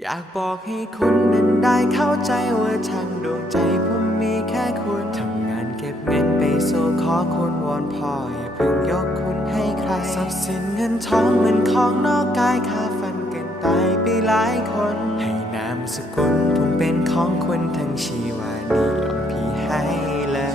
อยากบอกให้คุณนั้นได้เข้าใจว่าทางดวงใจผมมีแค่คุณทำงานเก็บเงินไปสู่ขอคุณวอนพ่ออย่าเพิ่งยกคุณให้ใครทรัพย์สินเงินทองเงินของนอกกายค่าฟันเกินตายไปหลายคน ให้นามสกุลผมเป็นของคุณทั้งชีวานิยมพี่ให้เลย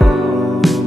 โอ้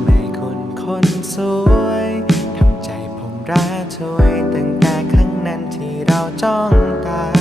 แม่คนคนสวยทำใจผมระทวยตั้งแต่ครั้งนั้นที่เราจ้องตา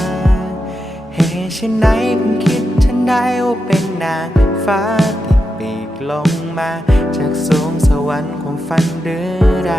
เหตุเช่ไหนผมคิดทันได้ว่าเป็นนางฟ้าติดปีกลงมา จากสูงสวรรค์ความฝันหรือไร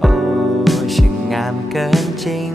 โอ้ช่างงามเกินจริง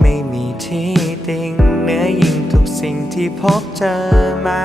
ไม่มีที่ติงเนื้อยิ่งทุกสิ่งที่พบเจอมา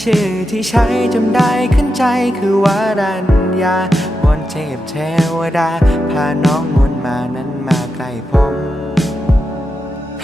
ชื่อที่ใช้จำได้ขึ้นใจคือวารัญญาวอนเทพเทวดา พาน้องนต์มานั้นมาใกล้ผม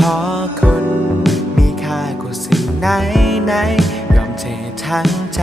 เพราะคุณมีค่ากว่าสิ่งไหนไหนยอมเททั้งใจ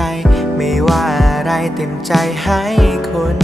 ไม่ว่าอะไรเต็มใจให้คุณ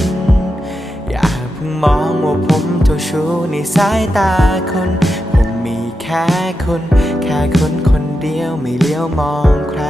อย่าเพิ่งมองว่าผมเจ้าชู้ในสายตาคุณ ผมมีแค่คุณ แค่คุณคนเดียวไม่เลี้ยวมองใคร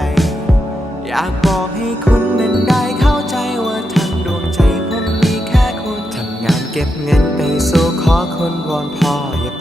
อยากบอกให้คุณนั้นได้เข้าใจว่าทั้งดวงใจผมมีแค่คุณทำงานเก็บเงินไปสู่ขอคุณวอนพ่ออย่า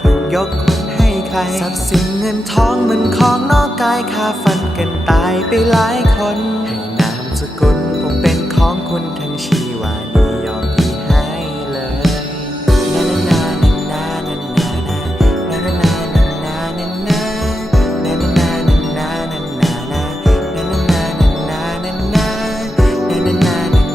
คร ทรัพย์สินเงินทองมันของนอกกายค่าฟันกันตายไปหลายคน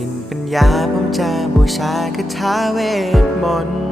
สิ้นปัญญาผมจะบูชาคาถาเวทมนต์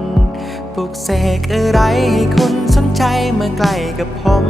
ปลุกเสกอะไรให้คุณสนใจเมื่อใกล้กับผม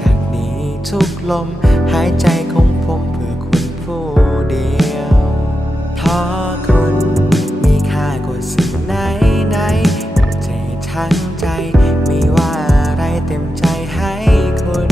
จากนี้ทุกลมหายใจของผมเพื่อคุณผู้เดียวเพราะคุณมีค่ากว่าสิ่งไหนไหนใจทั้งใจไม่ว่าอะไรเต็มใจให้คุณ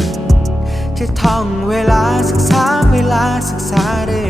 จะท่องเวลาศึกษาเวลาศึกษาเรื่อง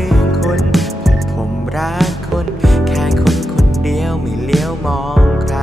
มองใคร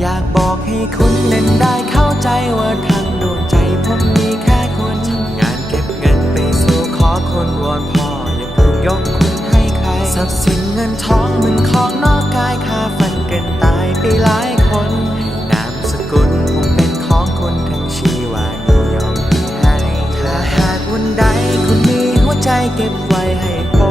อยากบอกให้คุณนั้นได้เข้าใจว่าทางดวงใจผมมีแค่คุณทำงานเก็บเงินไปสู่ขอคนวอนพ่ออย่าเพิ่งยกคุณให้ใครทรัพย์สินเงินทองมันของน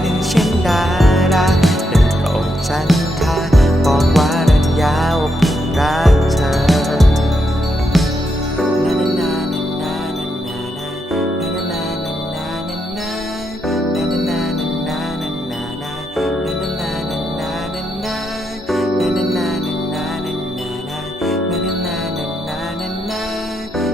to shine.